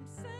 I'm saying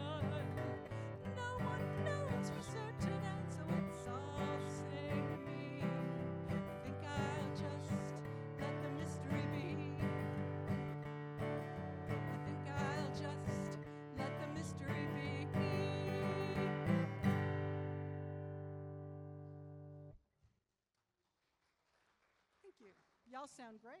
all sound great.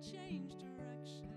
change direction,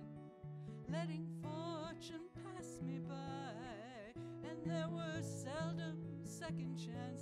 letting fortune pass me by. And there were seldom second chances.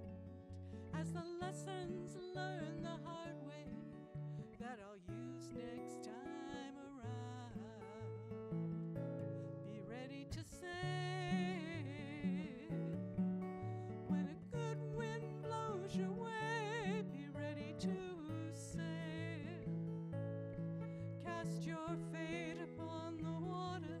cast your fate upon the water,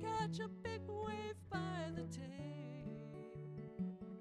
catch a big wave by the tail.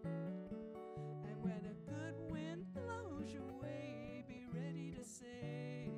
And when a good wind blows your way, be ready to sail.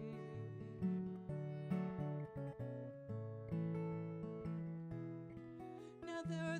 Now there are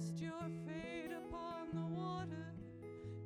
cast your fate upon the water,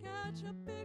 catch a big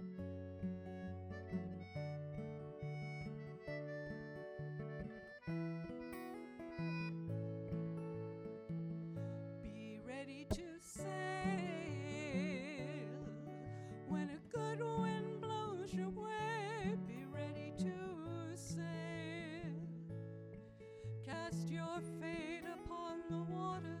or fade upon the water,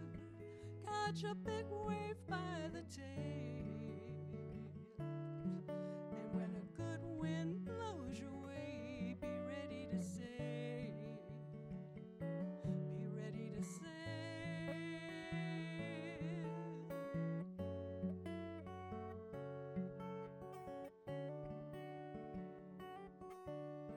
catch a big wave by the tail.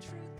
truth.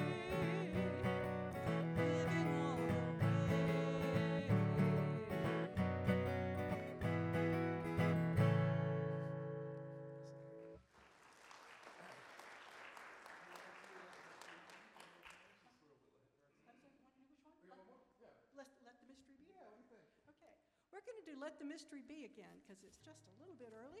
Going to do Let the Mystery Be again because it's just a little bit early.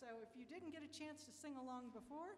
So if you didn't get a chance to sing along before,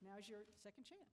now's your second chance.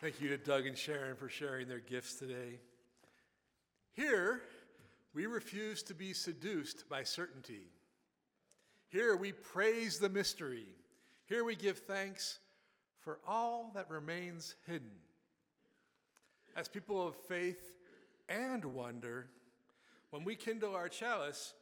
Thank you to Doug and Sharon for sharing their gifts today. Here, we refuse to be seduced by certainty. Here, we praise the mystery. Here, we give thanks for all that remains hidden. As people of faith and wonder, when we kindle our chalice,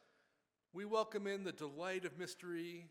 we welcome in the delight of mystery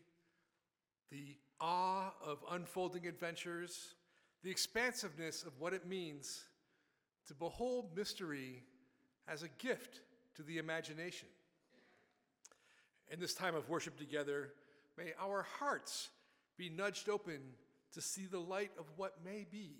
the awe of unfolding adventures, the expansiveness of what it means to behold mystery as a gift to the imagination. In this time of worship together, may our hearts be nudged open to see the light of what may be.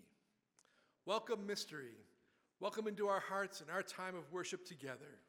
Welcome, mystery. Welcome into our hearts and our time of worship together.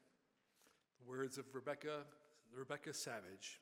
The words of Rebecca, Rebecca Savage.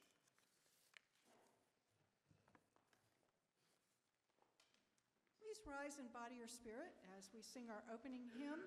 Please rise in body or spirit as we sing our opening hymn,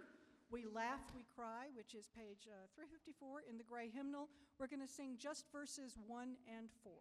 We Laugh, We Cry, which is page uh, 354 in the gray hymnal. We're going to sing just verses 1 and 4.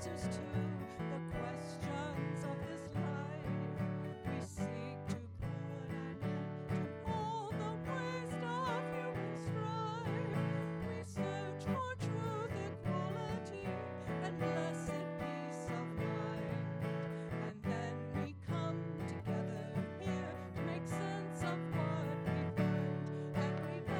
answers to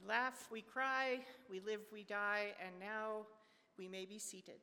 We laugh, we cry, we live, we die, and now we may be seated.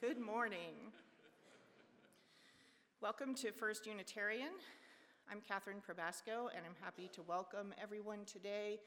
Good morning. Welcome to First Unitarian. I'm Catherine Probasco, and I'm happy to welcome everyone today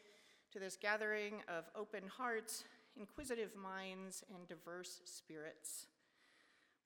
to this gathering of open hearts, inquisitive minds, and diverse spirits.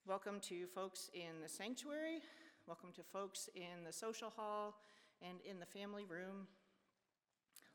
Welcome to folks in the sanctuary, welcome to folks in the social hall, and in the family room.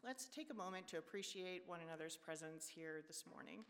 Let's take a moment to appreciate one another's presence here this morning.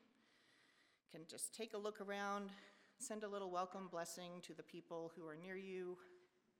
Can just take a look around, send a little welcome blessing to the people who are near you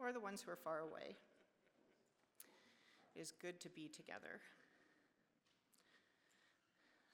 or the ones who are far away. It is good to be together.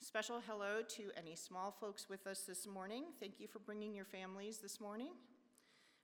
Special hello to any small folks with us this morning. Thank you for bringing your families this morning.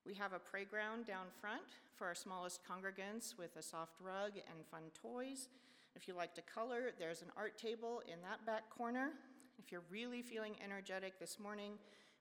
We have a playground down front for our smallest congregants with a soft rug and fun toys. If you like to color, there's an art table in that back corner. If you're really feeling energetic this morning,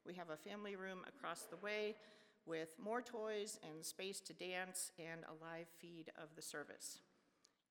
we have a family room across the way with more toys and space to dance and a live feed of the service.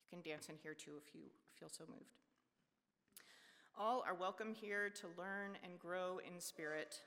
You can dance in here too if you feel so moved. All are welcome here to learn and grow in spirit.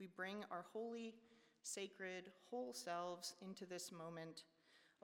We bring our holy, sacred, whole selves into this moment,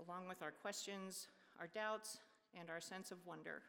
along with our questions, our doubts, and our sense of wonder.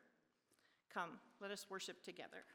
Come, let us worship together.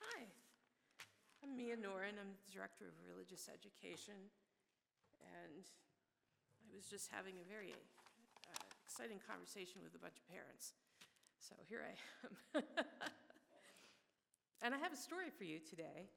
Hi, I'm Mia Noren. I'm the Director of Religious Education, and I was just having a very exciting conversation with a bunch of parents. So here I am. and I have a story for you today.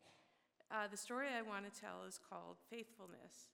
Uh, the story I want to tell is called Faithfulness,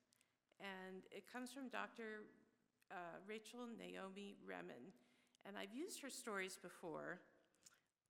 and it comes from Dr. Uh, Rachel Naomi Remen. And I've used her stories before,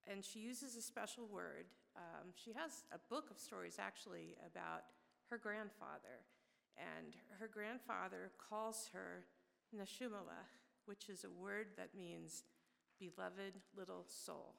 and she uses a special word. Um, she has a book of stories actually about her grandfather, and her grandfather calls her Neshumeleh, which is a word that means beloved little soul.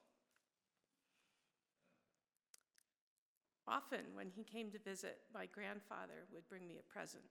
Often, when he came to visit, my grandfather would bring me a present.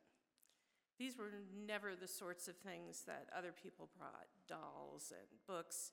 These were never the sorts of things that other people brought dolls and books,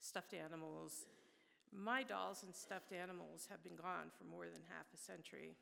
stuffed animals. My dolls and stuffed animals have been gone for more than half a century,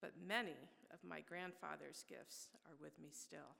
but many of my grandfather's gifts are with me still.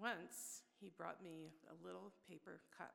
Once, he brought me a little paper cup.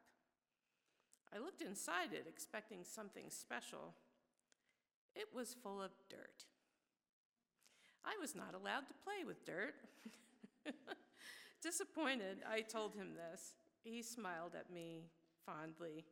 I looked inside it expecting something special. It was full of dirt. I was not allowed to play with dirt. Disappointed, I told him this. He smiled at me fondly.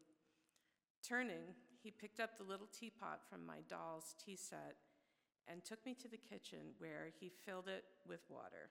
Turning, he picked up the little teapot from my doll's tea set and took me to the kitchen where he filled it with water.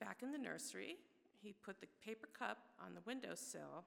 Back in the nursery, he put the paper cup on the windowsill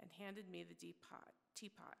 and handed me the teapot. teapot.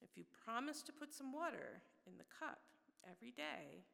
If you promise to put some water in the cup every day,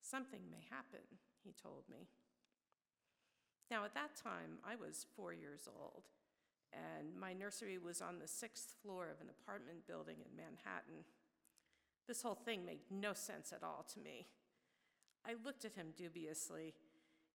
something may happen, he told me. Now, at that time, I was four years old, and my nursery was on the sixth floor of an apartment building in Manhattan. This whole thing made no sense at all to me. I looked at him dubiously.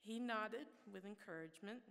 He nodded with encouragement.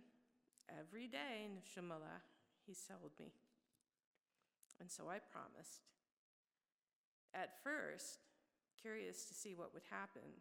Every day, Neshumeleh, he sold me. And so I promised. At first, curious to see what would happen,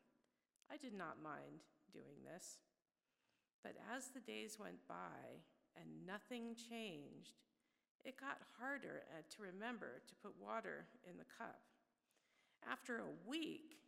I did not mind doing this. But as the days went by and nothing changed, it got harder uh, to remember to put water in the cup. After a week,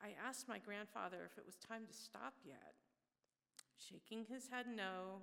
I asked my grandfather if it was time to stop yet. Shaking his head no,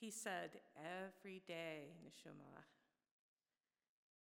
he said, Every day, Neshumeleh.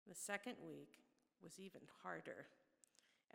The second week was even harder,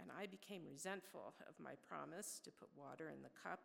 and I became resentful of my promise to put water in the cup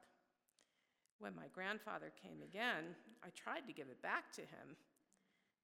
when my grandfather came again, I tried to give it back to him,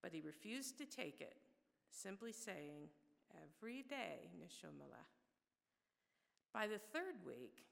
but he refused to take it, simply saying, Every day, Neshumeleh. By the third week,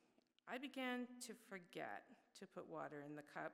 I began to forget to put water in the cup.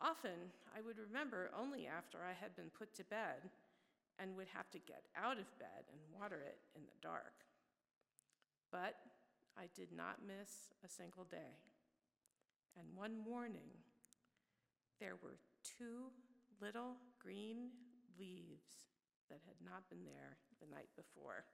Often, I would remember only after I had been put to bed and would have to get out of bed and water it in the dark. But I did not miss a single day. And one morning, there were two little green leaves that had not been there the night before.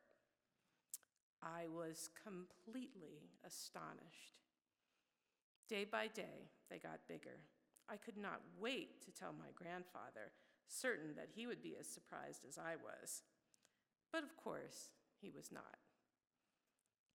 I was completely astonished. Day by day, they got bigger. I could not wait to tell my grandfather, certain that he would be as surprised as I was. But of course, he was not.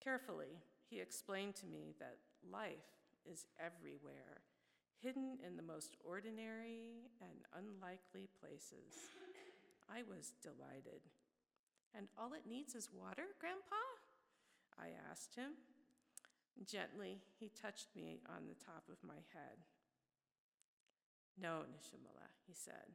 Carefully, he explained to me that life is everywhere, hidden in the most ordinary and unlikely places. I was delighted. And all it needs is water, Grandpa? I asked him. Gently, he touched me on the top of my head. No, Nishimala, he said.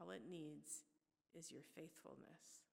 All it needs is your faithfulness.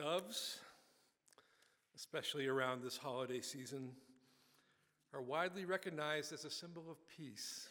Doves, especially around this holiday season, are widely recognized as a symbol of peace.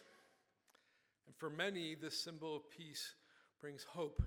And for many, this symbol of peace brings hope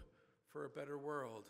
for a better world.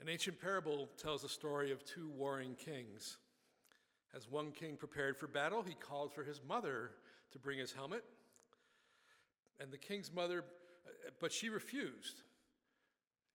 An ancient parable tells the story of two warring kings. As one king prepared for battle, he called for his mother to bring his helmet. And the king's mother, but she refused.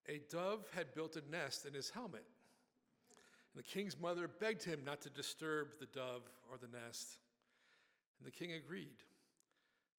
A dove had built a nest in his helmet. And the king's mother begged him not to disturb the dove or the nest. And the king agreed,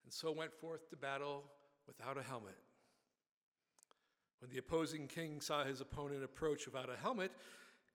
and so went forth to battle without a helmet. When the opposing king saw his opponent approach without a helmet,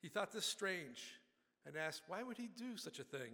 he thought this strange and asked, Why would he do such a thing?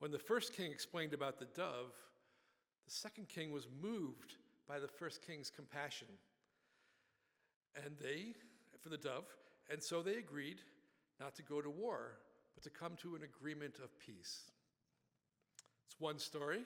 When the first king explained about the dove, the second king was moved by the first king's compassion and they, for the dove, and so they agreed not to go to war, but to come to an agreement of peace. It's one story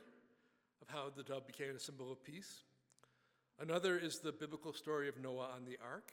of how the dove became a symbol of peace. Another is the biblical story of Noah on the ark.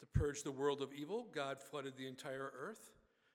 To purge the world of evil, God flooded the entire earth,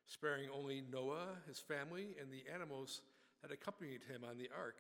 sparing only Noah, his family, and the animals that accompanied him on the ark.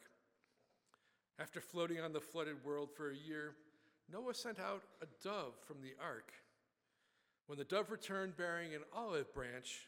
After floating on the flooded world for a year, Noah sent out a dove from the ark. When the dove returned bearing an olive branch,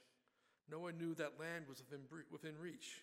Noah knew that land was within reach.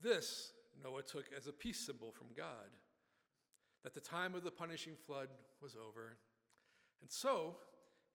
This Noah took as a peace symbol from God, that the time of the punishing flood was over. And so,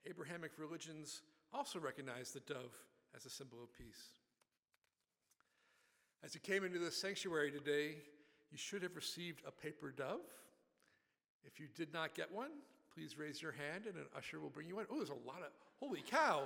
Abrahamic religions also recognized the dove as a symbol of peace. As you came into the sanctuary today, you should have received a paper dove if you did not get one, please raise your hand and an usher will bring you one. Oh, there's a lot of, holy cow.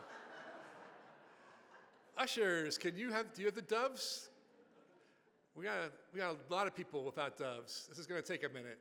Ushers, can you have, do you have the doves? We got, a, we got a lot of people without doves. This is going to take a minute.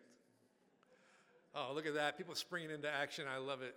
Oh, look at that. People springing into action. I love it.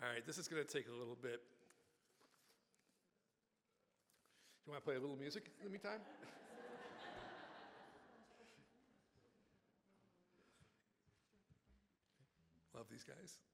All right, this is going to take a little bit. Do you want to play a little music in the meantime? Love these guys.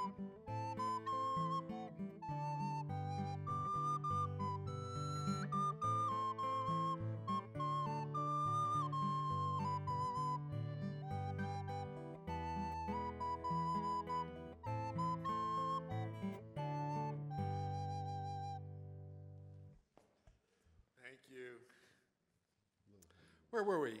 Where were we?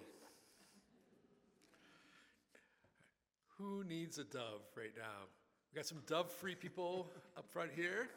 Who needs a dove right now? We got some dove free people up front here,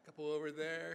a couple over there.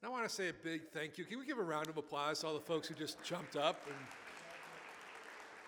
And I want to say a big thank you. Can we give a round of applause to all the folks who just jumped up and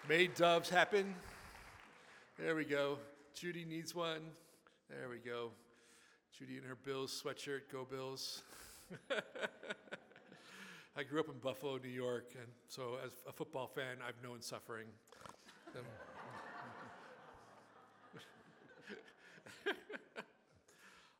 made doves happen? There we go. Judy needs one. There we go. Judy in her Bills sweatshirt. Go Bills. I grew up in Buffalo, New York, and so as a football fan, I've known suffering.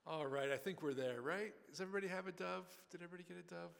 All right, I think we're there, right? Does everybody have a dove? Did everybody get a dove?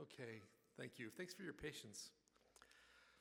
Okay, thank you. Thanks for your patience.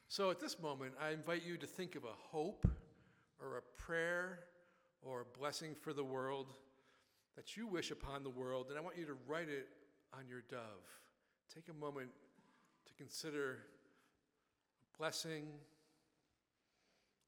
So at this moment, I invite you to think of a hope or a prayer or a blessing for the world that you wish upon the world, and I want you to write it on your dove. Take a moment to consider a blessing,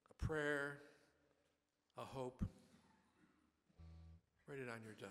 a prayer, a hope. Write it on your dove.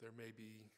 There may be,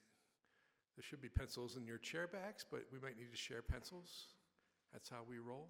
there should be pencils in your chair backs, but we might need to share pencils. That's how we roll.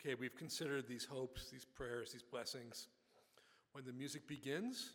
Okay, we've considered these hopes, these prayers, these blessings. When the music begins,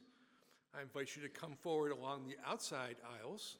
I invite you to come forward along the outside aisles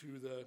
to the,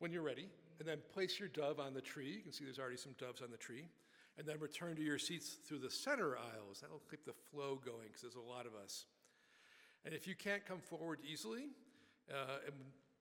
when you're ready, and then place your dove on the tree. You can see there's already some doves on the tree. And then return to your seats through the center aisles. That'll keep the flow going because there's a lot of us. And if you can't come forward easily, uh,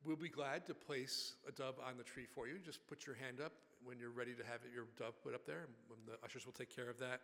we'll be glad to place a dove on the tree for you. Just put your hand up when you're ready to have it, your dove put up there, when the ushers will take care of that.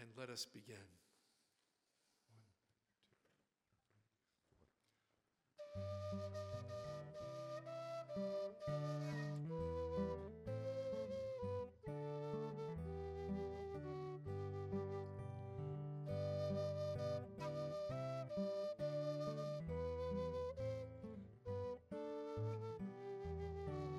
And let us begin.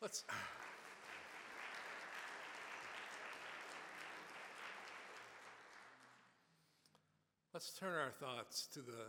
Let's. Let's turn our thoughts to the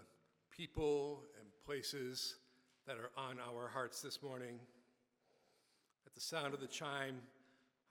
people and places that are on our hearts this morning. At the sound of the chime,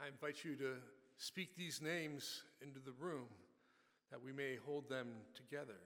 I invite you to speak these names into the room that we may hold them together.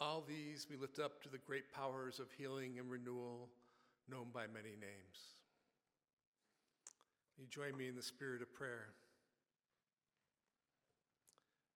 All these we lift up to the great powers of healing and renewal known by many names. You join me in the spirit of prayer.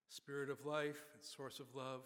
Spirit of life and source of love,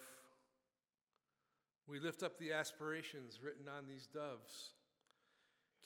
we lift up the aspirations written on these doves,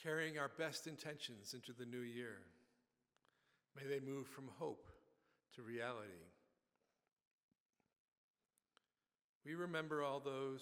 carrying our best intentions into the new year. May they move from hope to reality. We remember all those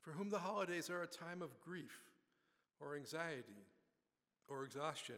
for whom the holidays are a time of grief or anxiety or exhaustion.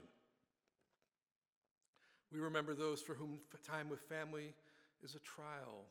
We remember those for whom time with family is a trial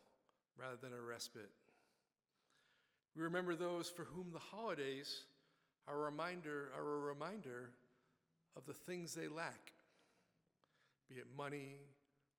rather than a respite. We remember those for whom the holidays are a reminder, are a reminder of the things they lack, be it money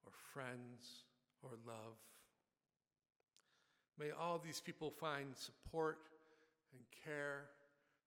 or friends or love. May all these people find support and care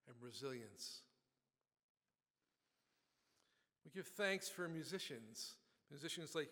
and resilience. We give thanks for musicians, musicians like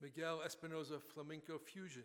Miguel Espinoza Flamenco Fusion,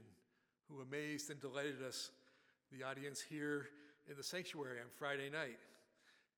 who amazed and delighted us, the audience here in the sanctuary on Friday night.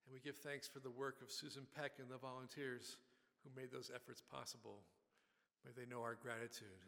And we give thanks for the work of Susan Peck and the volunteers who made those efforts possible. May they know our gratitude.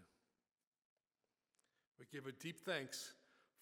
We give a deep thanks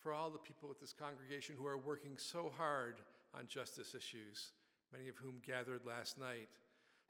for all the people at this congregation who are working so hard on justice issues, many of whom gathered last night.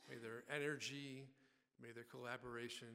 May their energy, may their collaboration,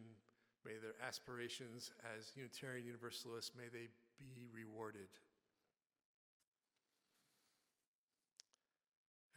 may their aspirations as Unitarian Universalists, may they be rewarded.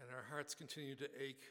And our hearts continue to ache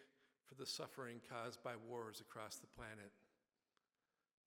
for the suffering caused by wars across the planet.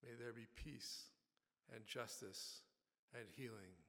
May there be peace and justice and healing.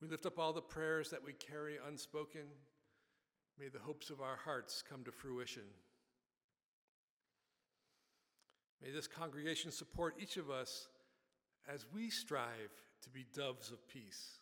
We lift up all the prayers that we carry unspoken. May the hopes of our hearts come to fruition. May this congregation support each of us as we strive to be doves of peace,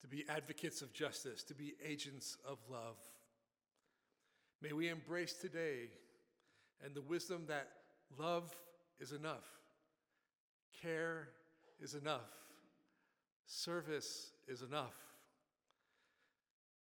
to be advocates of justice, to be agents of love. May we embrace today and the wisdom that love is enough, care is enough, service is enough.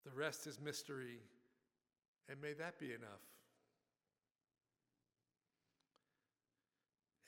The rest is mystery, and may that be enough.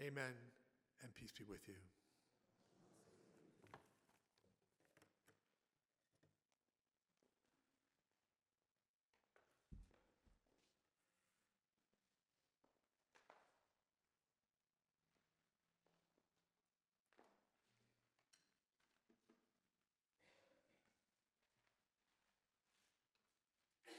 Amen, and peace be with you.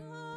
time.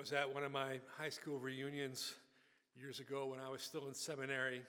Was at one of my high school reunions years ago when I was still in seminary.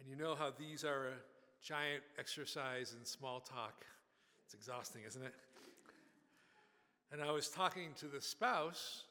And you know how these are a giant exercise in small talk. It's exhausting, isn't it? And I was talking to the spouse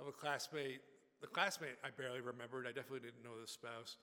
of a classmate. The classmate I barely remembered. I definitely didn't know the spouse.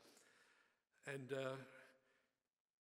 And uh,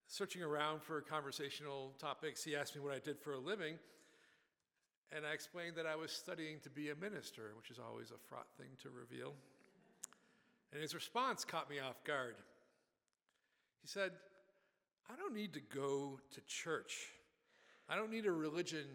searching around for conversational topics, he asked me what I did for a living. And I explained that I was studying to be a minister, which is always a fraught thing to reveal. And his response caught me off guard. He said, I don't need to go to church. I don't need a religion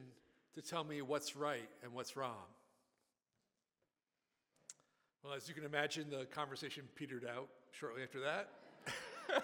to tell me what's right and what's wrong. Well, as you can imagine, the conversation petered out shortly after that.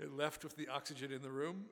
it left with the oxygen in the room.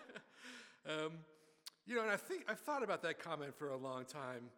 um, you know, and I think I've thought about that comment for a long time.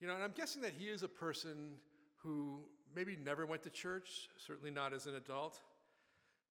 You know, and I'm guessing that he is a person who maybe never went to church, certainly not as an adult,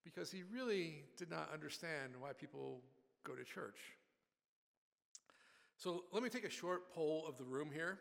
because he really did not understand why people go to church. So let me take a short poll of the room here.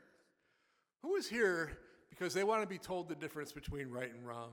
Who is here because they want to be told the difference between right and wrong?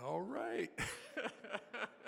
All right.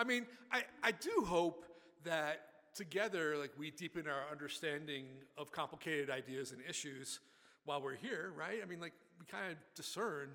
I mean, I, I do hope that together, like we deepen our understanding of complicated ideas and issues while we're here, right? I mean, like we kind of discern.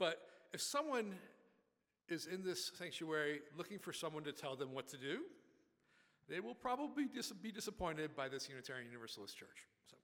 But if someone is in this sanctuary looking for someone to tell them what to do, they will probably dis- be disappointed by this Unitarian Universalist church. So,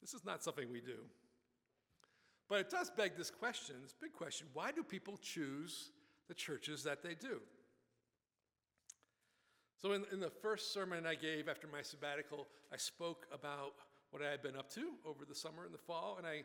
this is not something we do. But it does beg this question, this big question why do people choose the churches that they do? So, in, in the first sermon I gave after my sabbatical, I spoke about what I had been up to over the summer and the fall, and I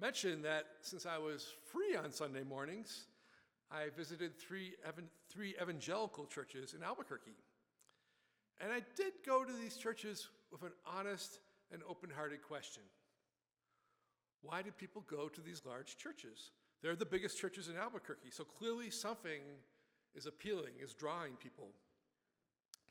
mentioned that since I was free on Sunday mornings, I visited three, three evangelical churches in Albuquerque. And I did go to these churches with an honest and open hearted question Why do people go to these large churches? They're the biggest churches in Albuquerque, so clearly something is appealing, is drawing people.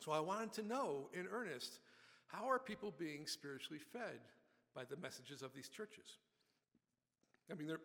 So I wanted to know in earnest how are people being spiritually fed by the messages of these churches? I mean, there,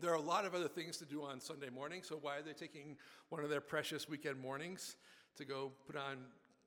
there are a lot of other things to do on Sunday morning, so why are they taking one of their precious weekend mornings to go put on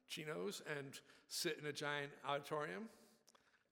chinos and sit in a giant auditorium?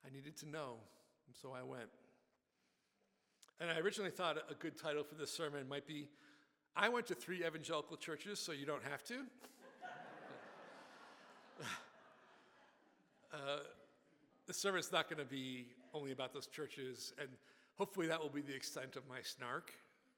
I needed to know, and so I went. And I originally thought a good title for this sermon might be I went to three evangelical churches, so you don't have to. uh, the sermon's not going to be only about those churches, and hopefully that will be the extent of my snark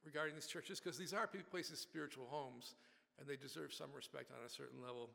regarding these churches, because these are places, spiritual homes, and they deserve some respect on a certain level.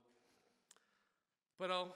But I'll,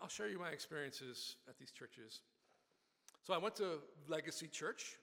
I'll share you my experiences at these churches. So I went to Legacy Church,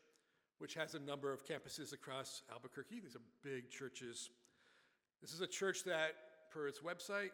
which has a number of campuses across Albuquerque. These are big churches. This is a church that, per its website,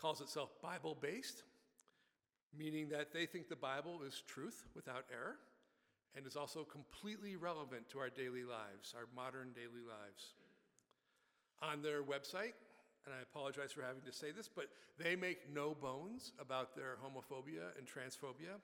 calls itself Bible based, meaning that they think the Bible is truth without error and is also completely relevant to our daily lives, our modern daily lives. On their website, and I apologize for having to say this, but they make no bones about their homophobia and transphobia.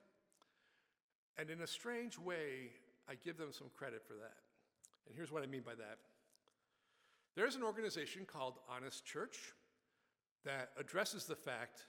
And in a strange way, I give them some credit for that. And here's what I mean by that there's an organization called Honest Church that addresses the fact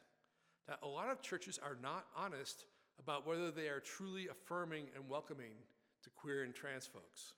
that a lot of churches are not honest about whether they are truly affirming and welcoming to queer and trans folks.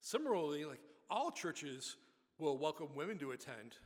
Similarly, like all churches will welcome women to attend,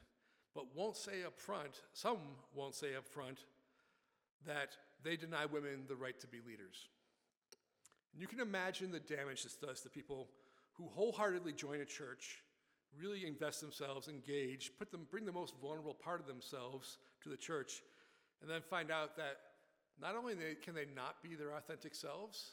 but won't say up front, some won't say up front, that they deny women the right to be leaders. And you can imagine the damage this does to people who wholeheartedly join a church really invest themselves, engage, put them, bring the most vulnerable part of themselves to the church, and then find out that not only can they not be their authentic selves,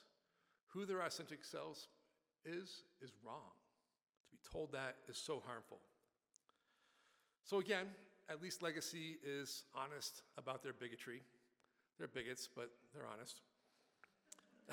who their authentic selves is, is wrong. To be told that is so harmful. So, again, at least Legacy is honest about their bigotry. They're bigots, but they're honest.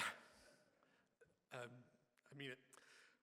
um, I mean it.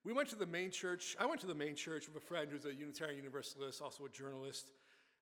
We went to the main church. I went to the main church with a friend who's a Unitarian Universalist, also a journalist.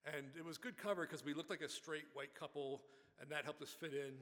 And it was good cover because we looked like a straight white couple, and that helped us fit in.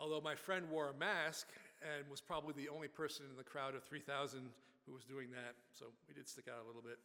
Although my friend wore a mask and was probably the only person in the crowd of 3,000 who was doing that, so we did stick out a little bit.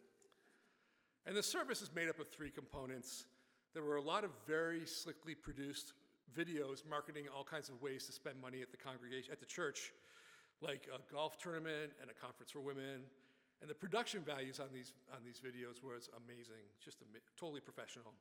And the service is made up of three components. There were a lot of very slickly produced videos marketing all kinds of ways to spend money at the congregation, at the church, like a golf tournament and a conference for women. And the production values on these, on these videos was amazing, just totally professional.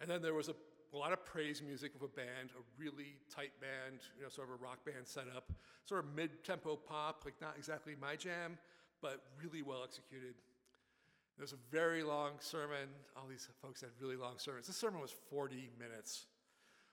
And then there was a, a lot of praise music with a band, a really tight band, you know, sort of a rock band setup, sort of mid-tempo pop, like not exactly my jam, but really well executed. It was a very long sermon. All these folks had really long sermons. This sermon was 40 minutes.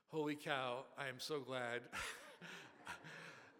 Holy cow, I am so glad.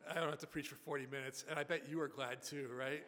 I don't have to preach for 40 minutes, and I bet you are glad too, right?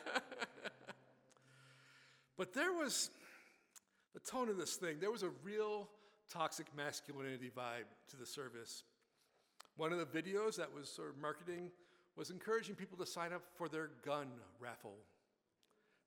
but there was the tone of this thing, there was a real toxic masculinity vibe to the service. One of the videos that was sort of marketing was encouraging people to sign up for their gun raffle.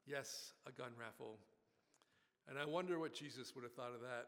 Yes, a gun raffle. And I wonder what Jesus would have thought of that.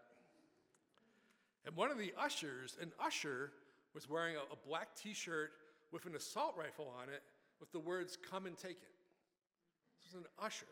And one of the ushers, an usher, was wearing a, a black t shirt with an assault rifle on it with the words, Come and take it. This was an usher.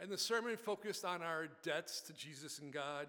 And the sermon focused on our debts to Jesus and God.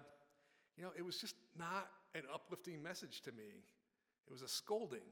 You know, it was just not an uplifting message to me, it was a scolding.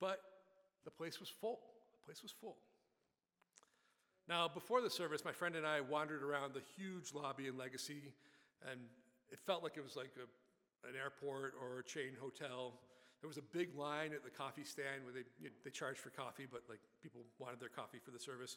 But the place was full. The place was full. Now, before the service, my friend and I wandered around the huge lobby in Legacy, and it felt like it was like a, an airport or a chain hotel. There was a big line at the coffee stand where they, you know, they charged for coffee, but like people wanted their coffee for the service.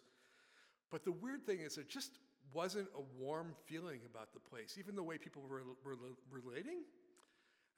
But the weird thing is, there just wasn't a warm feeling about the place, even the way people were, were relating.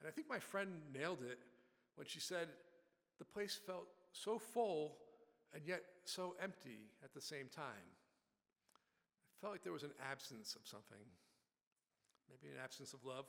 And I think my friend nailed it when she said the place felt so full and yet so empty at the same time. It felt like there was an absence of something, maybe an absence of love.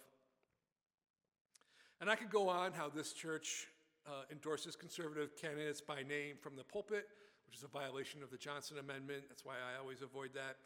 And I could go on how this church uh, endorses conservative candidates by name from the pulpit, which is a violation of the Johnson Amendment. That's why I always avoid that.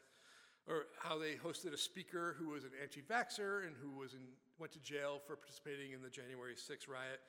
Or how they hosted a speaker who was an anti vaxxer and who was in, went to jail for participating in the January 6 riot.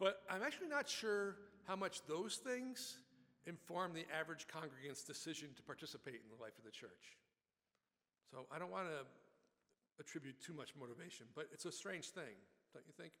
But I'm actually not sure how much those things inform the average congregant's decision to participate in the life of the church. So I don't want to attribute too much motivation, but it's a strange thing, don't you think?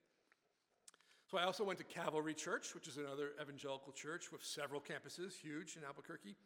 So I also went to Calvary Church, which is another evangelical church with several campuses, huge in Albuquerque.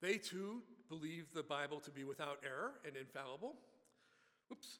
They too believe the Bible to be without error and infallible. Oops.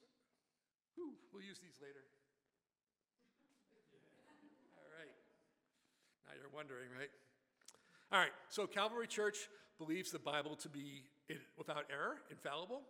Ooh, we'll use these later. All right. Now you're wondering, right? All right, so Calvary Church believes the Bible to be without error, infallible.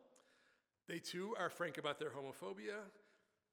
They too are frank about their homophobia.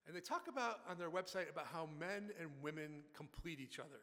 And they talk about on their website about how men and women complete each other,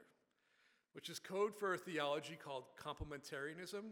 which is code for a theology called complementarianism,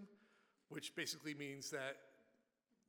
which basically means that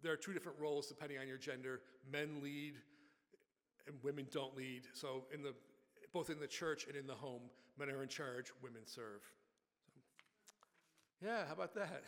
there are two different roles depending on your gender. Men lead and women don't lead. So in the both in the church and in the home, men are in charge, women serve. So, yeah, how about that?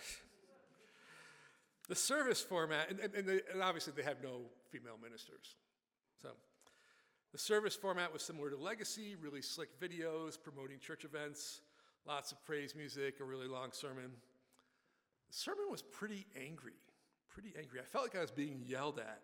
the service format, and, and, and, and obviously they have no female ministers. The service format was similar to Legacy, really slick videos promoting church events, lots of praise music, a really long sermon. The sermon was pretty angry, pretty angry. I felt like I was being yelled at.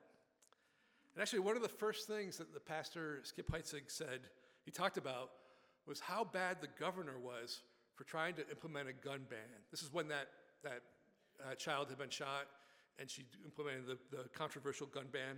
And actually, one of the first things that the pastor, Skip Heitzig, said, he talked about, was how bad the governor was for trying to implement a gun ban. This is when that, that uh, child had been shot and she implemented the, the controversial gun ban.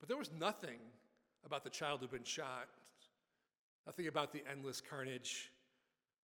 But there was nothing about the child who'd been shot, nothing about the endless carnage.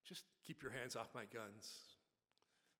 Just keep your hands off my guns.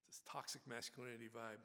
This toxic masculinity vibe.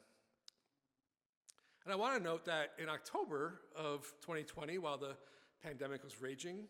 And I want to note that in October of 2020, while the pandemic was raging,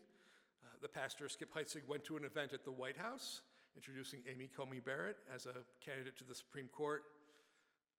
uh, the pastor, Skip Heitzig, went to an event at the White House introducing Amy Coney Barrett as a candidate to the Supreme Court.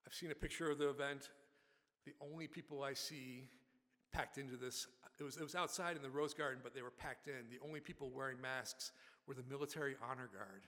I've seen a picture of the event. The only people I see packed into this, it was, it was outside in the Rose Garden, but they were packed in. The only people wearing masks were the military honor guard.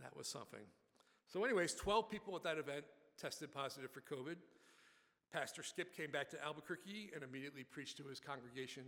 That was something. So, anyways, 12 people at that event tested positive for COVID. Pastor Skip came back to Albuquerque and immediately preached to his congregation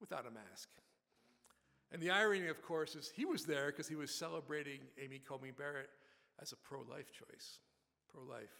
without a mask. And the irony, of course, is he was there because he was celebrating Amy Coney Barrett as a pro life choice. Pro life.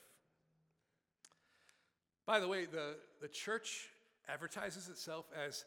By the way, the, the church advertises itself as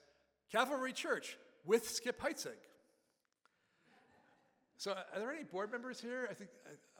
Calvary Church with Skip Heitzig. So, are there any board members here? I think,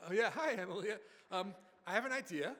oh, yeah, hi, Emily. Um, I have an idea.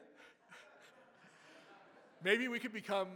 Maybe we could become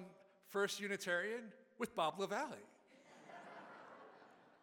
First Unitarian with Bob LaVallee.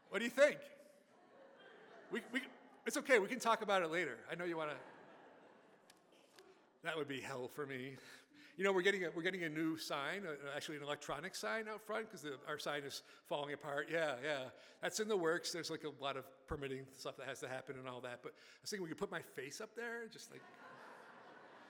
What do you think? We, we, it's okay, we can talk about it later. I know you want to. That would be hell for me. You know, we're getting a, we're getting a new sign, uh, actually an electronic sign out front because our sign is falling apart. Yeah, yeah, that's in the works. There's like a lot of permitting stuff that has to happen and all that. But I was thinking we could put my face up there, just like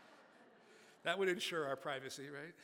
that would ensure our privacy, right?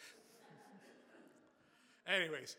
Anyways,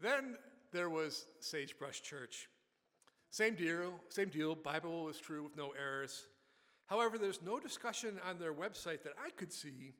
then there was Sagebrush Church. Same deal, same deal. Bible is true with no errors. However, there's no discussion on their website that I could see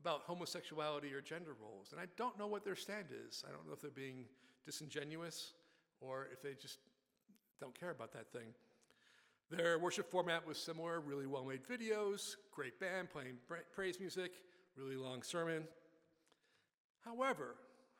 about homosexuality or gender roles. And I don't know what their stand is. I don't know if they're being disingenuous or if they just don't care about that thing. Their worship format was similar really well made videos, great band playing praise music, really long sermon. However,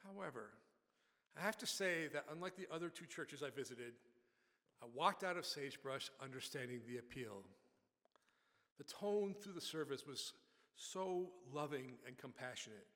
however, I have to say that unlike the other two churches I visited, I walked out of Sagebrush understanding the appeal. The tone through the service was so loving and compassionate.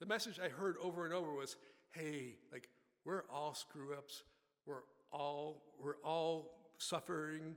The message I heard over and over was, hey, like we're all screw ups. We're all we're all suffering.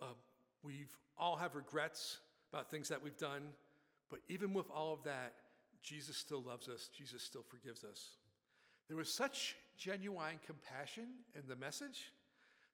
Uh, we've all have regrets about things that we've done. But even with all of that, Jesus still loves us. Jesus still forgives us. There was such genuine compassion in the message.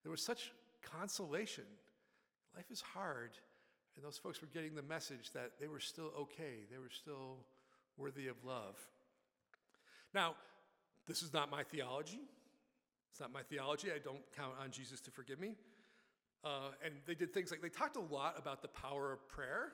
There was such consolation. Life is hard. And those folks were getting the message that they were still okay, they were still worthy of love. Now, this is not my theology. It's not my theology. I don't count on Jesus to forgive me. Uh, and they did things like they talked a lot about the power of prayer,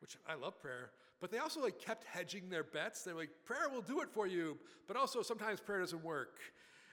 which I love prayer, but they also like kept hedging their bets. They're like, prayer will do it for you, but also sometimes prayer doesn't work.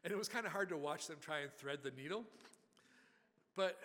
And it was kind of hard to watch them try and thread the needle. But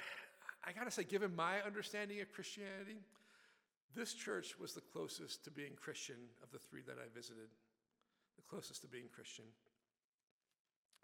I gotta say, given my understanding of Christianity, this church was the closest to being Christian of the three that I visited, the closest to being Christian.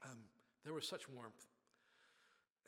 Um, there was such warmth.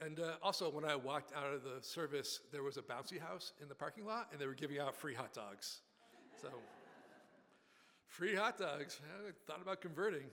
And uh, also, when I walked out of the service, there was a bouncy house in the parking lot, and they were giving out free hot dogs. So, free hot dogs. I thought about converting.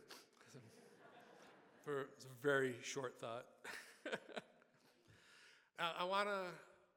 For a very short thought. I, want to,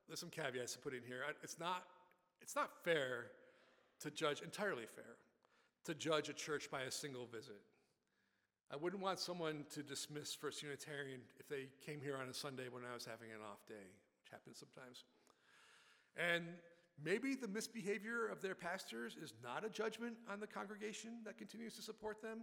there's some caveats to put in here. It's not, it's not fair to judge, entirely fair, to judge a church by a single visit. I wouldn't want someone to dismiss First Unitarian if they came here on a Sunday when I was having an off day, which happens sometimes. And maybe the misbehavior of their pastors is not a judgment on the congregation that continues to support them.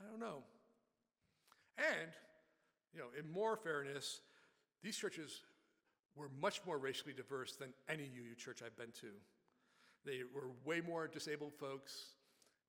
I don't know. And, you know, in more fairness, these churches were much more racially diverse than any UU church I've been to. They were way more disabled folks.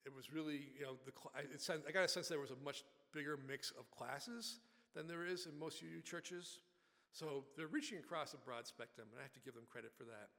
It was really, you know, the, I, I got a sense there was a much bigger mix of classes than there is in most UU churches. So they're reaching across a broad spectrum, and I have to give them credit for that.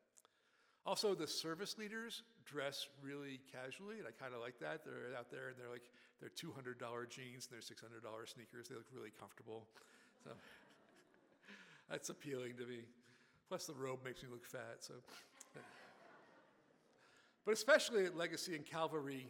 Also, the service leaders dress really casually, and I kind of like that. They're out there and they're like, they're $200 jeans and they're $600 sneakers. They look really comfortable. So that's appealing to me. Plus, the robe makes me look fat. So, but especially at Legacy and Calvary,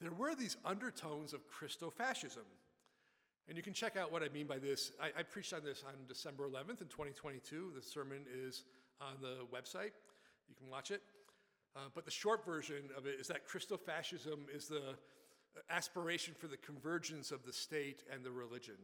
there were these undertones of Christofascism. And you can check out what I mean by this. I, I, preached on this on December 11th in 2022. The sermon is on the website. You can watch it. Uh, but the short version of it is that Christofascism is the aspiration for the convergence of the state and the religion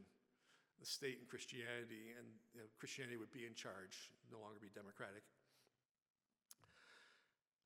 the state and Christianity, and you know, Christianity would be in charge, no longer be democratic.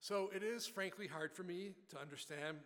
So it is frankly hard for me to understand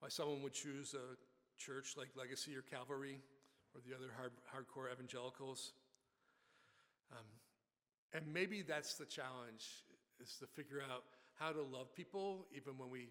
why someone would choose a church like Legacy or Calvary or the other hard, hardcore evangelicals. Um, and maybe that's the challenge, is to figure out how to love people even when we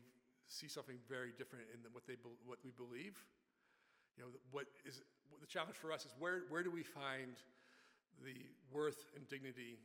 see something very different in what they, what we believe. You know, what is, the challenge for us is where, where do we find the worth and dignity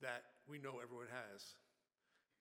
that we know everyone has,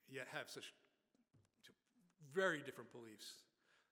yet have such very different beliefs?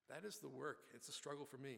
That is the work. It's a struggle for me.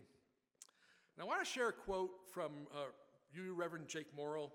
And I want to share a quote from uh, you, Reverend Jake Morrill.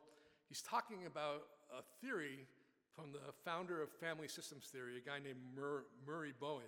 He's talking about a theory from the founder of family systems theory, a guy named Mur- Murray Bowen.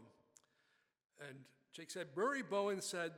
And Jake said, Murray Bowen said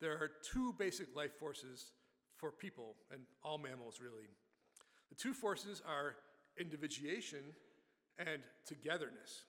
there are two basic life forces for people and all mammals, really. The two forces are individuation and togetherness.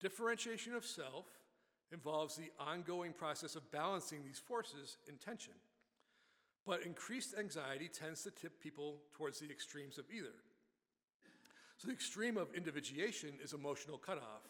Differentiation of self involves the ongoing process of balancing these forces in tension. But increased anxiety tends to tip people towards the extremes of either. So the extreme of individuation is emotional cutoff.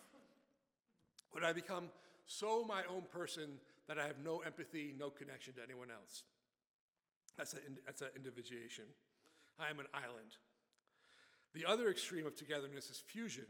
When I become so my own person that I have no empathy, no connection to anyone else. That's an that's a individuation. I am an island. The other extreme of togetherness is fusion,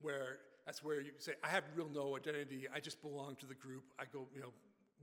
where that's where you say, I have real no identity. I just belong to the group. I go, you know,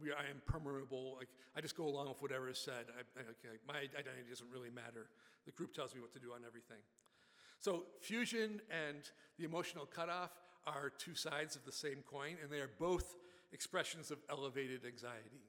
we, I am permeable. Like I just go along with whatever is said. I, I, my identity doesn't really matter. The group tells me what to do on everything. So fusion and the emotional cutoff are two sides of the same coin, and they are both expressions of elevated anxiety.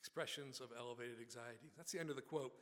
Expressions of elevated anxiety. That's the end of the quote.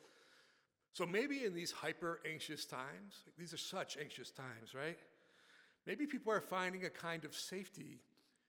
So maybe in these hyper anxious times, like these are such anxious times, right? Maybe people are finding a kind of safety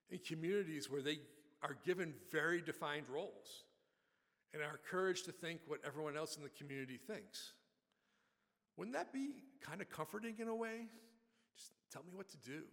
in communities where they are given very defined roles and are encouraged to think what everyone else in the community thinks. Wouldn't that be kind of comforting in a way? Just tell me what to do.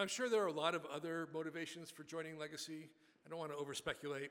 I'm sure there are a lot of other motivations for joining Legacy. I don't want to over speculate.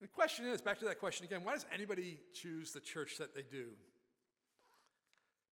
The question is back to that question again why does anybody choose the church that they do?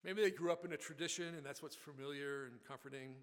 Maybe they grew up in a tradition and that's what's familiar and comforting.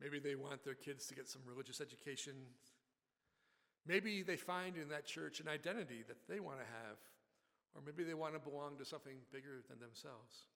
Maybe they want their kids to get some religious education. Maybe they find in that church an identity that they want to have, or maybe they want to belong to something bigger than themselves.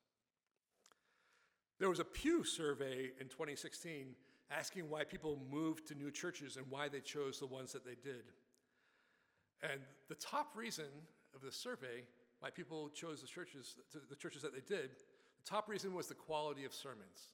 There was a Pew survey in 2016 asking why people moved to new churches and why they chose the ones that they did. And the top reason of the survey why people chose the churches, the churches that they did, the top reason was the quality of sermons.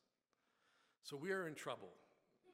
So we are in trouble.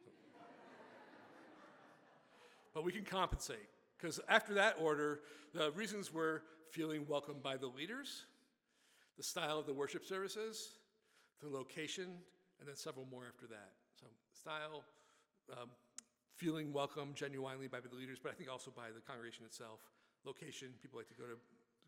but we can compensate because after that order, the reasons were feeling welcomed by the leaders, the style of the worship services, the location, and then several more after that. So style, um, feeling welcome genuinely by the leaders, but I think also by the congregation itself. Location, people like to go to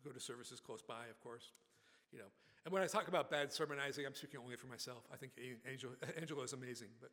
go to services close by, of course. You know, and when I talk about bad sermonizing, I'm speaking only for myself. I think Angela, Angela is amazing, but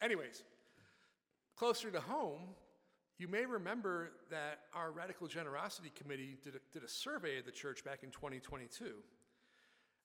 anyways, closer to home, you may remember that our Radical Generosity Committee did a, did a survey of the church back in 2022.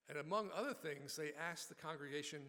And among other things, they asked the congregation,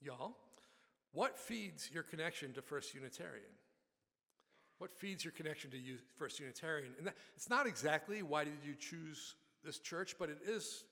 y'all, what feeds your connection to First Unitarian? What feeds your connection to First Unitarian? And that, it's not exactly why did you choose this church, but it is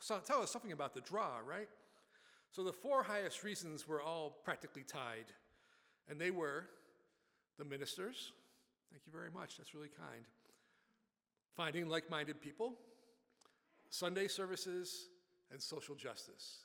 so tell us something about the draw, right? So the four highest reasons were all practically tied, and they were the ministers. Thank you very much. That's really kind. Finding like-minded people, Sunday services, and social justice.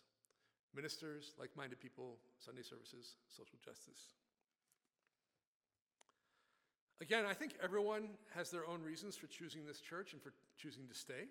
Ministers, like minded people, Sunday services, social justice. Again, I think everyone has their own reasons for choosing this church and for choosing to stay.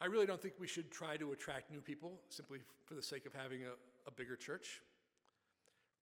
I really don't think we should try to attract new people simply for the sake of having a, a bigger church.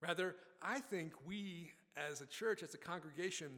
Rather, I think we as a church, as a congregation,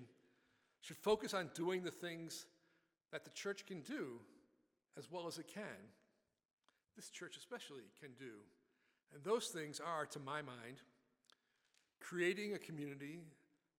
should focus on doing the things that the church can do as well as it can. This church, especially, can do. And those things are, to my mind, creating a community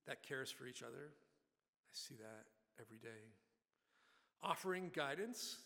that cares for each other. I see that every day. Offering guidance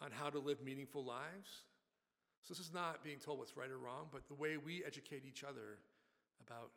on how to live meaningful lives. So, this is not being told what's right or wrong, but the way we educate each other about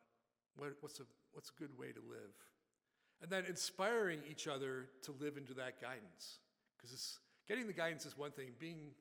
what, what's, a, what's a good way to live. And then inspiring each other to live into that guidance. Because getting the guidance is one thing, being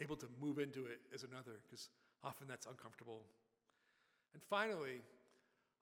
able to move into it is another, because often that's uncomfortable. And finally,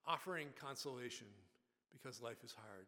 offering consolation because life is hard.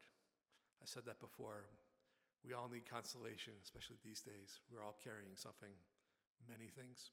I said that before. We all need consolation, especially these days. We're all carrying something, many things.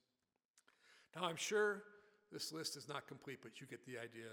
Now, I'm sure this list is not complete, but you get the idea.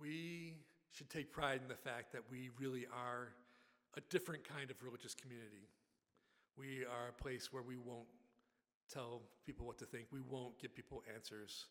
We should take pride in the fact that we really are a different kind of religious community. We are a place where we won't tell people what to think, we won't give people answers.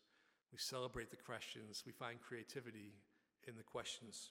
We celebrate the questions, we find creativity in the questions.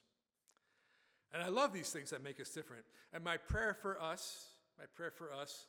And I love these things that make us different. And my prayer for us, my prayer for us,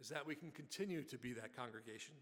is that we can continue to be that congregation,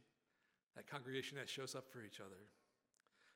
that congregation that shows up for each other,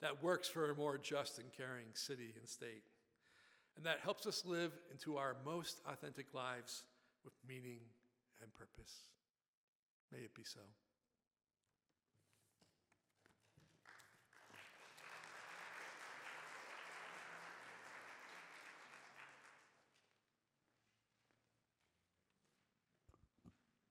that works for a more just and caring city and state, and that helps us live into our most authentic lives with meaning and purpose. May it be so.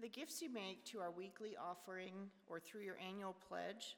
The gifts you make to our weekly offering or through your annual pledge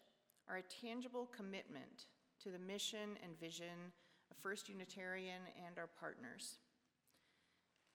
are a tangible commitment to the mission and vision of First Unitarian and our partners.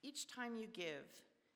Each time you give,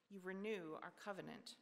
you renew our covenant.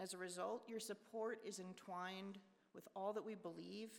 As a result, your support is entwined with all that we believe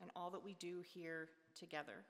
and all that we do here together.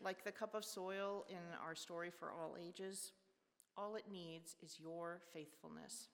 Like the cup of soil in our story for all ages, all it needs is your faithfulness.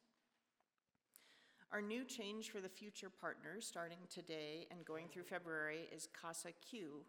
Our new change for the future partners, starting today and going through February, is Casa Q,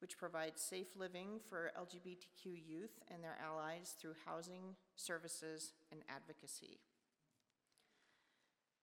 which provides safe living for LGBTQ youth and their allies through housing, services, and advocacy.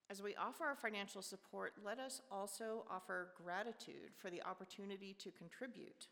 As we offer our financial support, let us also offer gratitude for the opportunity to contribute.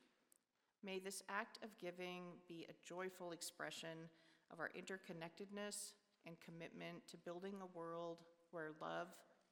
May this act of giving be a joyful expression of our interconnectedness and commitment to building a world where love,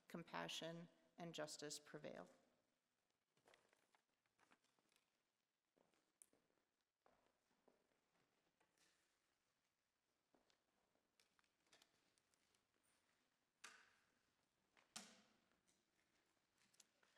compassion, and justice prevail.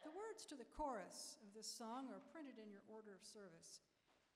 The words to the chorus of this song are printed in your order of service.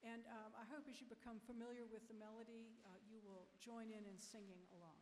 And um, I hope as you become familiar with the melody, uh, you will join in in singing along.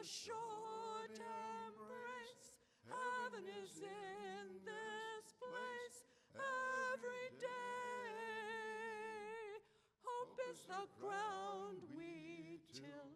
A short embrace. Heaven is in this place every day. Hope is the ground we till.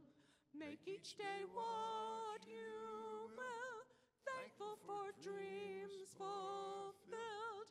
Make each day what you will. Thankful for dreams fulfilled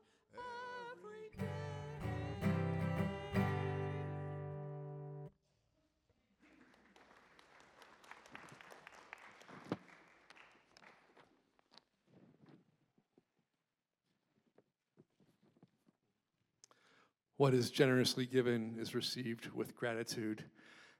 What is generously given is received with gratitude.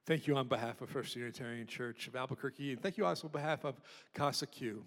Thank you on behalf of First Unitarian Church of Albuquerque, and thank you also on behalf of Casa Q.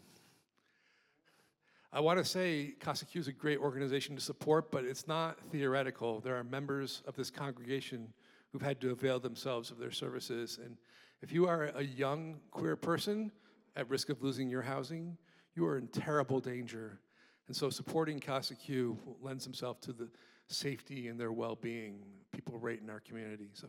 I want to say Casa Q is a great organization to support, but it's not theoretical. There are members of this congregation who've had to avail themselves of their services. And if you are a young queer person at risk of losing your housing, you are in terrible danger. And so supporting Casa Q lends himself to the safety and their well-being, people right in our community. So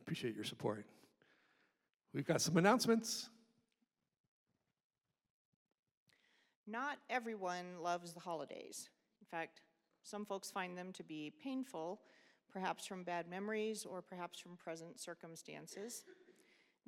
appreciate your support. We've got some announcements. Not everyone loves the holidays. In fact, some folks find them to be painful, perhaps from bad memories or perhaps from present circumstances.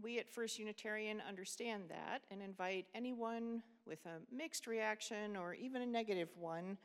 We at First Unitarian understand that and invite anyone with a mixed reaction or even a negative one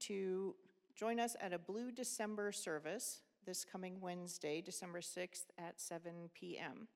to join us at a Blue December service this coming Wednesday, December 6th at 7 p.m.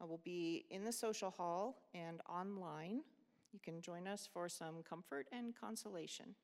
Uh, We'll be in the social hall and online. You can join us for some comfort and consolation.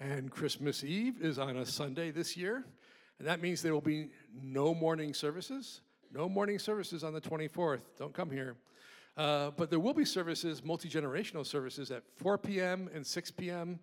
And Christmas Eve is on a Sunday this year. And that means there will be no morning services. No morning services on the 24th. Don't come here. Uh, but there will be services, multi generational services, at 4 p.m. and 6 p.m.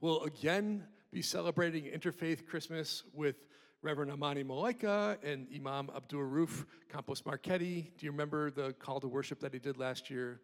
We'll again be celebrating Interfaith Christmas with Reverend Amani Malaika and Imam Abdur Rauf Campos Marquetti. Do you remember the call to worship that he did last year?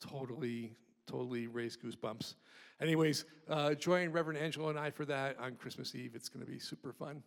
Totally, totally raised goosebumps. Anyways, uh, join Reverend Angela and I for that on Christmas Eve. It's going to be super fun.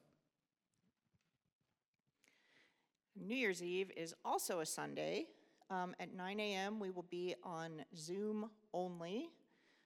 New Year's Eve is also a Sunday. Um, at 9 a.m., we will be on Zoom only.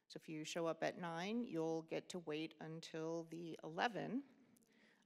So if you show up at 9, you'll get to wait until the 11.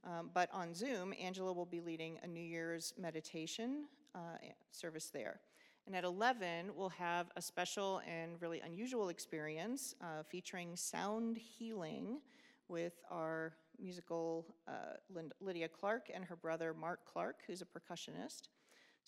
Um, but on Zoom, Angela will be leading a New Year's meditation uh, service there. And at 11, we'll have a special and really unusual experience uh, featuring sound healing with our musical uh, Lydia Clark and her brother Mark Clark, who's a percussionist.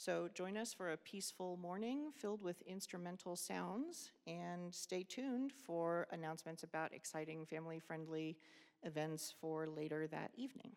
So join us for a peaceful morning filled with instrumental sounds and stay tuned for announcements about exciting family friendly events for later that evening.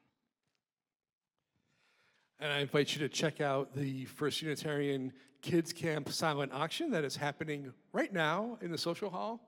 And I invite you to check out the First Unitarian Kids Camp silent auction that is happening right now in the social hall.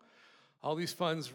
All these funds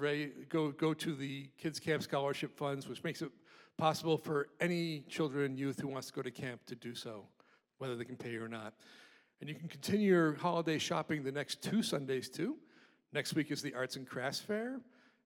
go, go to the Kids Camp Scholarship Funds, which makes it possible for any children youth who wants to go to camp to do so, whether they can pay or not. And you can continue your holiday shopping the next two Sundays too. Next week is the Arts and Crafts Fair,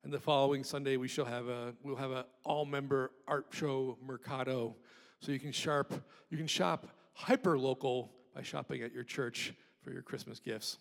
and the following Sunday we shall have a we'll have an all-member art show mercado, so you can sharp you can shop hyper local by shopping at your church for your Christmas gifts.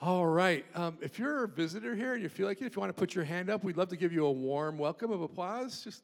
All right, um, if you're a visitor here and you feel like it, if you want to put your hand up, we'd love to give you a warm welcome of applause. Just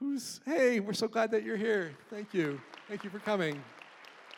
who's hey, we're so glad that you're here. Thank you, thank you for coming.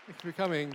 Thank you for coming.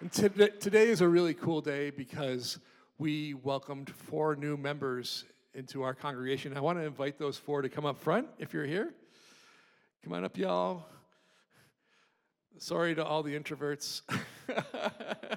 And today, today is a really cool day because we welcomed four new members into our congregation. I want to invite those four to come up front if you're here. Come on up, y'all. Sorry to all the introverts.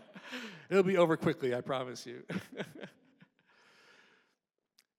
It'll be over quickly, I promise you.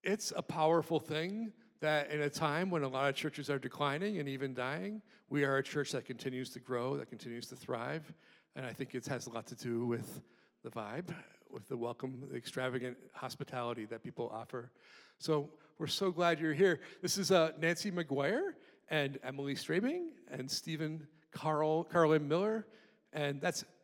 it's a powerful thing that in a time when a lot of churches are declining and even dying, we are a church that continues to grow, that continues to thrive. And I think it has a lot to do with the vibe, with the welcome, the extravagant hospitality that people offer. So we're so glad you're here. This is uh, Nancy McGuire and Emily Strabing and Stephen Carl, Carlin Miller. And that's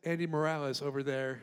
Andy Morales over there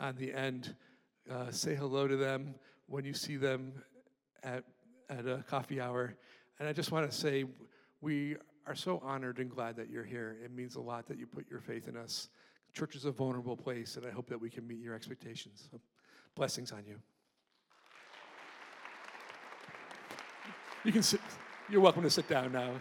on the end. Uh, say hello to them when you see them at, at a coffee hour. And I just want to say, we are so honored and glad that you're here. It means a lot that you put your faith in us. Church is a vulnerable place, and I hope that we can meet your expectations. So, blessings on you. You can sit, you're welcome to sit down now.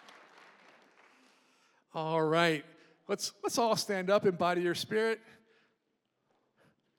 all right. Let's let's all stand up embody body spirit.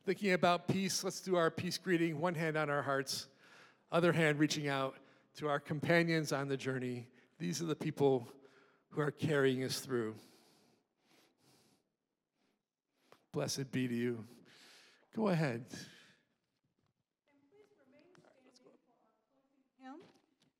Thinking about peace, let's do our peace greeting, one hand on our hearts other hand, reaching out to our companions on the journey. These are the people who are carrying us through. Blessed be to you. Go ahead.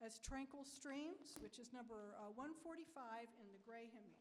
As Tranquil Streams, which is number uh, 145 in the gray hymn.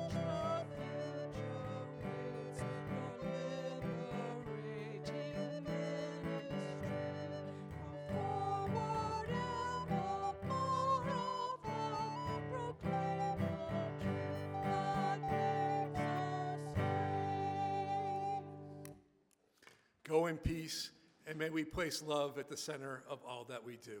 Go in peace, and may we place love at the center of all that we do.